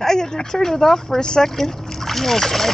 I had to turn it off for a second.